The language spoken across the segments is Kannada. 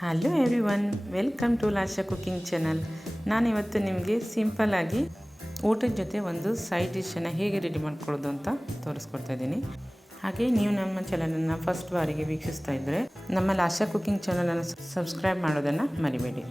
Hello everyone welcome to Lasha cooking channel ನಾನಿವತ್ತು ನಿಮಗೆ ಸಿಂಪಲ್ಲಾಗಿ ಊಟದ ಜೊತೆ ಒಂದು ಸೈಡ್ ಡಿಶನ್ನು ಹೇಗೆ ರೆಡಿ ಮಾಡ್ಕೊಳ್ಳೋದು ಅಂತ ತೋರಿಸ್ಕೊಡ್ತಾ ಇದ್ದೀನಿ. ಹಾಗೆ ನೀವು ನಮ್ಮ ಚಾನಲನ್ನು ಫಸ್ಟ್ ಬಾರಿಗೆ ವೀಕ್ಷಿಸ್ತಾ ಇದ್ದರೆ ನಮ್ಮ ಲಾಶಾ ಕುಕ್ಕಿಂಗ್ ಚಾನಲನ್ನು ಸಬ್ಸ್ಕ್ರೈಬ್ ಮಾಡೋದನ್ನು ಮರಿಬೇಡಿ.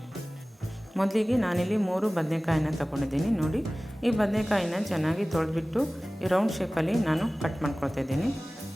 ಮೊದಲಿಗೆ ನಾನಿಲ್ಲಿ ಮೂರು ಬದನೆಕಾಯಿನ ತಗೊಂಡಿದ್ದೀನಿ. ನೋಡಿ, ಈ ಬದನೆಕಾಯಿನ ಚೆನ್ನಾಗಿ ತೊಳೆದ್ಬಿಟ್ಟು ಈ ರೌಂಡ್ ಶೇಪಲ್ಲಿ ನಾನು ಕಟ್ ಮಾಡ್ಕೊಳ್ತಾ ಇದ್ದೀನಿ.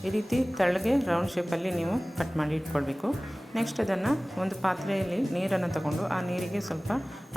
ಈ ರೀತಿ ತೆಳ್ಳಗೆ ರೌಂಡ್ ಶೇಪಲ್ಲಿ ನೀವು ಕಟ್ ಮಾಡಿ ಇಟ್ಕೊಳ್ಬೇಕು. ನೆಕ್ಸ್ಟ್ ಅದನ್ನು ಒಂದು ಪಾತ್ರೆಯಲ್ಲಿ ನೀರನ್ನು ತಗೊಂಡು ಆ ನೀರಿಗೆ ಸ್ವಲ್ಪ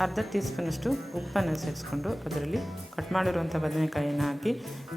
ಅರ್ಧ ಟೀ ಸ್ಪೂನಷ್ಟು ಉಪ್ಪನ್ನು ಸೇರಿಸ್ಕೊಂಡು ಅದರಲ್ಲಿ ಕಟ್ ಮಾಡಿರುವಂಥ ಬದನೆಕಾಯಿಯನ್ನು ಹಾಕಿ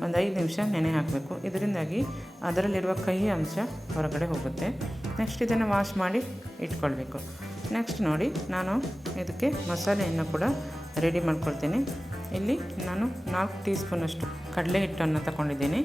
ಒಂದು ಐದು ನಿಮಿಷ ನೆನೆ ಹಾಕಬೇಕು. ಇದರಿಂದಾಗಿ ಅದರಲ್ಲಿರುವ ಕಹಿ ಅಂಶ ಹೊರಗಡೆ ಹೋಗುತ್ತೆ. ನೆಕ್ಸ್ಟ್ ಇದನ್ನು ವಾಶ್ ಮಾಡಿ ಇಟ್ಕೊಳ್ಬೇಕು. ನೆಕ್ಸ್ಟ್ ನೋಡಿ ನಾನು ಇದಕ್ಕೆ ಮಸಾಲೆಯನ್ನು ಕೂಡ ರೆಡಿ ಮಾಡ್ಕೊಳ್ತೀನಿ. ಇಲ್ಲಿ ನಾನು ನಾಲ್ಕು ಟೀ ಸ್ಪೂನಷ್ಟು ಕಡಲೆ ಹಿಟ್ಟನ್ನು ತಗೊಂಡಿದ್ದೀನಿ.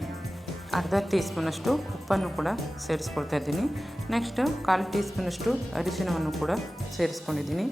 ಅರ್ಧ ಟೀ ಸ್ಪೂನಷ್ಟು ಉಪ್ಪನ್ನು ಕೂಡ ಸೇರಿಸ್ಕೊಳ್ತಾ ಇದ್ದೀನಿ. ನೆಕ್ಸ್ಟ್ ಕಾಲು ಟೀ ಸ್ಪೂನಷ್ಟು ಅರಿಶಿಣವನ್ನು ಕೂಡ ಸೇರಿಸ್ಕೊಂಡಿದ್ದೀನಿ.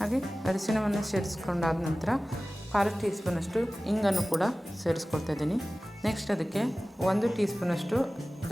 ಹಾಗೆ ಅರಿಶಿನವನ್ನು ಸೇರಿಸ್ಕೊಂಡಾದ ನಂತರ ಕಾಲು ಟೀ ಸ್ಪೂನಷ್ಟು ಇಂಗನ್ನು ಕೂಡ ಸೇರಿಸ್ಕೊಳ್ತಾ ಇದ್ದೀನಿ. ನೆಕ್ಸ್ಟ್ ಅದಕ್ಕೆ ಒಂದು ಟೀ ಸ್ಪೂನಷ್ಟು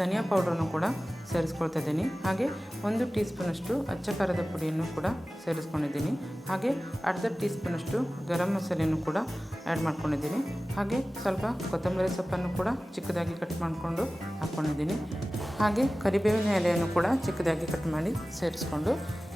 ಧನಿಯಾ ಪೌಡ್ರನ್ನು ಕೂಡ ಸೇರಿಸ್ಕೊಳ್ತಾ ಇದ್ದೀನಿ. ಹಾಗೆ ಒಂದು ಟೀ ಸ್ಪೂನಷ್ಟು ಅಚ್ಚ ಪುಡಿಯನ್ನು ಕೂಡ ಸೇರಿಸ್ಕೊಂಡಿದ್ದೀನಿ. ಹಾಗೆ ಅರ್ಧ ಟೀ ಸ್ಪೂನಷ್ಟು ಗರಂ ಮಸಾಲೆಯನ್ನು ಕೂಡ ಆ್ಯಡ್ ಮಾಡ್ಕೊಂಡಿದ್ದೀನಿ. ಹಾಗೆ ಸ್ವಲ್ಪ ಕೊತ್ತಂಬರಿ ಸೊಪ್ಪನ್ನು ಕೂಡ ಚಿಕ್ಕದಾಗಿ ಕಟ್ ಮಾಡಿಕೊಂಡು ಹಾಕ್ಕೊಂಡಿದ್ದೀನಿ ಹಾಗೆ ಕರಿಬೇವಿನ ಎಲೆಯನ್ನು ಕೂಡ ಚಿಕ್ಕದಾಗಿ ಕಟ್ ಮಾಡಿ ಸೇರಿಸ್ಕೊಂಡು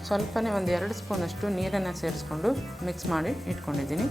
ಸ್ವಲ್ಪನೇ ಒಂದು ಎರಡು ಸ್ಪೂನಷ್ಟು ನೀರನ್ನು ಸೇರಿಸ್ಕೊಂಡು ಮಿಕ್ಸ್ ಮಾಡಿ ಇಟ್ಕೊಂಡಿದ್ದೀನಿ.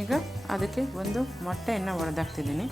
ಈಗ ಅದಕ್ಕೆ ಒಂದು ಮೊಟ್ಟೆಯನ್ನು ಒಡೆದಾಕ್ತಿದ್ದೀನಿ.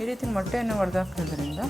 ಈ ರೀತಿ ಮೊಟ್ಟೆಯನ್ನು ಒಡೆದಾಕೋದ್ರಿಂದ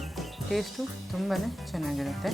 ಟೇಸ್ಟು ತುಂಬಾ ಚೆನ್ನಾಗಿರುತ್ತೆ.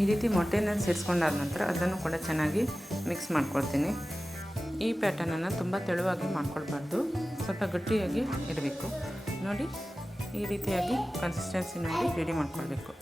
ಈ ರೀತಿ ಮೊಟ್ಟೆನ ಸೇರಿಸ್ಕೊಂಡಾದ ನಂತರ ಅದನ್ನು ಕೂಡ ಚೆನ್ನಾಗಿ ಮಿಕ್ಸ್ ಮಾಡ್ಕೊಳ್ತೀನಿ. ಈ ಪ್ಯಾಟರ್ನನ್ನು ತುಂಬ ತೆಳುವಾಗಿ ಮಾಡ್ಕೊಳ್ಬಾರ್ದು. ಸ್ವಲ್ಪ ಗಟ್ಟಿಯಾಗಿ ಇರಬೇಕು. ನೋಡಿ, ಈ ರೀತಿಯಾಗಿ ಕನ್ಸಿಸ್ಟೆನ್ಸಿನಲ್ಲಿ ರೆಡಿ ಮಾಡ್ಕೊಳ್ಬೇಕು.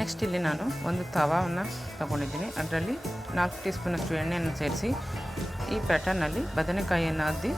ನೆಕ್ಸ್ಟ್ ಇಲ್ಲಿ ನಾನು ಒಂದು ತವಾವನ್ನು ತಗೊಂಡಿದ್ದೀನಿ. ಅದರಲ್ಲಿ ನಾಲ್ಕು ಟೀ ಸ್ಪೂನಷ್ಟು ಎಣ್ಣೆಯನ್ನು ಸೇರಿಸಿ ಈ ಪ್ಯಾಟರ್ನಲ್ಲಿ ಬದನೆಕಾಯಿಯನ್ನು ಅದ್ದಿ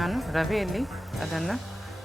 ನಾನು ರವೆಯಲ್ಲಿ ಅದನ್ನು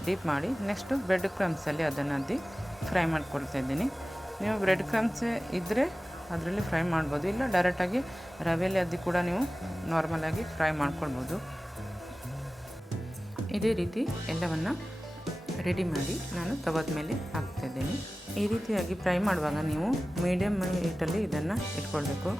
ಡೀಪ್ ಮಾಡಿ ನೆಕ್ಸ್ಟು ಬ್ರೆಡ್ ಕ್ರಮ್ಸಲ್ಲಿ ಅದನ್ನು ಅದ್ದಿ ಫ್ರೈ ಮಾಡ್ಕೊಳ್ತಾ ಇದ್ದೀನಿ. ನೀವು ಬ್ರೆಡ್ ಕ್ರಮ್ಸ್ ಇದ್ದರೆ ಅದರಲ್ಲಿ ಫ್ರೈ ಮಾಡ್ಬೋದು. ಇಲ್ಲ ಡೈರೆಕ್ಟಾಗಿ ರವೆಯಲ್ಲಿ ಅದು ಕೂಡ ನೀವು ನಾರ್ಮಲಾಗಿ ಫ್ರೈ ಮಾಡ್ಕೊಳ್ಬೋದು. ಇದೇ ರೀತಿ ಎಲ್ಲವನ್ನು ರೆಡಿ ಮಾಡಿ ನಾನು ತವದ ಮೇಲೆ ಹಾಕ್ತಾಯಿದ್ದೀನಿ ಈ ರೀತಿಯಾಗಿ ಫ್ರೈ ಮಾಡುವಾಗ ನೀವು ಮೀಡಿಯಮ್ ಹೀಟಲ್ಲಿ ಇದನ್ನು ಇಟ್ಕೊಳ್ಬೇಕು.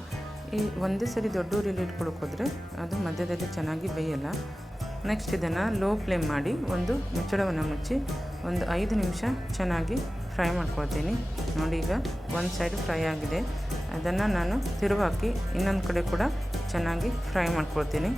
ಈ ಒಂದೇ ಸರಿ ದೊಡ್ಡ ಊರಿಯಲ್ಲಿ ಇಟ್ಕೊಳಕ್ಕೋದ್ರೆ ಅದು ಮಧ್ಯದಲ್ಲಿ ಚೆನ್ನಾಗಿ ಬೇಯಲ್ಲ. ನೆಕ್ಸ್ಟ್ ಇದನ್ನು ಲೋ ಫ್ಲೇಮ್ ಮಾಡಿ ಒಂದು ಮುಚ್ಚಳವನ್ನು ಮುಚ್ಚಿ ಒಂದು ಐದು ನಿಮಿಷ ಚೆನ್ನಾಗಿ ಫ್ರೈ ಮಾಡ್ಕೊಳ್ತೀನಿ. ನೋಡಿ ಈಗ ಒಂದು ಸೈಡ್ ಫ್ರೈ ಆಗಿದೆ. ಅದನ್ನು ನಾನು ತಿರುವಾಕಿ ಇನ್ನೊಂದು ಕಡೆ ಕೂಡ ಚೆನ್ನಾಗಿ ಫ್ರೈ ಮಾಡ್ಕೊಳ್ತೀನಿ.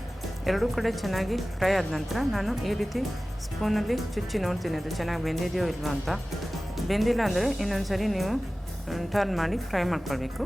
ಎರಡೂ ಕಡೆ ಚೆನ್ನಾಗಿ ಫ್ರೈ ಆದ ನಂತರ ನಾನು ಈ ರೀತಿ ಸ್ಪೂನಲ್ಲಿ ಚುಚ್ಚಿ ನೋಡ್ತೀನಿ ಅದು ಚೆನ್ನಾಗಿ ಬೆಂದಿದೆಯೋ ಇಲ್ವೋ ಅಂತ. ಬೆಂದಿಲ್ಲ ಅಂದರೆ ಇನ್ನೊಂದು ಸರಿ ನೀವು ಟರ್ನ್ ಮಾಡಿ ಫ್ರೈ ಮಾಡ್ಕೊಳ್ಬೇಕು.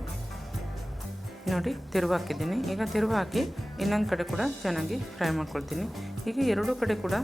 ನೋಡಿ ತಿರುವ ಹಾಕಿದ್ದೀನಿ ಈಗ ತಿರುವು ಹಾಕಿ ಇನ್ನೊಂದು ಕಡೆ ಕೂಡ ಚೆನ್ನಾಗಿ ಫ್ರೈ ಮಾಡ್ಕೊಳ್ತೀನಿ. ಈಗ ಎರಡೂ ಕಡೆ ಕೂಡ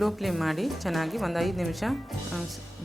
ಲೋ ಫ್ಲೇಮ್ ಮಾಡಿ ಚೆನ್ನಾಗಿ ಒಂದು ಐದು ನಿಮಿಷ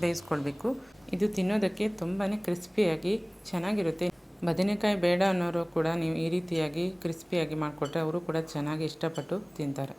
ಬೇಯಿಸ್ಕೊಳ್ಬೇಕು. ಇದು ತಿನ್ನೋದಕ್ಕೆ ತುಂಬಾ ಕ್ರಿಸ್ಪಿಯಾಗಿ ಚೆನ್ನಾಗಿರುತ್ತೆ. ಬದನೆಕಾಯಿ ಬೇಡ ಅನ್ನೋರು ಕೂಡ ನೀವು ಈ ರೀತಿಯಾಗಿ ಕ್ರಿಸ್ಪಿಯಾಗಿ ಮಾಡಿಕೊಟ್ರೆ ಅವರು ಕೂಡ ಚೆನ್ನಾಗಿ ಇಷ್ಟಪಟ್ಟು ತಿಂತಾರೆ.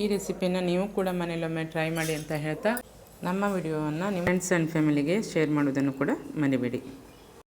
ಈ ರೆಸಿಪಿನ ನೀವು ಕೂಡ ಮನೇಲೊಮ್ಮೆ ಟ್ರೈ ಮಾಡಿ ಅಂತ ಹೇಳ್ತಾ ನಮ್ಮ ವಿಡಿಯೋವನ್ನು ನಿಮ್ಮ ಫ್ರೆಂಡ್ಸ್ ಆ್ಯಂಡ್ ಫ್ಯಾಮಿಲಿಗೆ ಶೇರ್ ಮಾಡೋದನ್ನು ಕೂಡ ಮರಿಬೇಡಿ.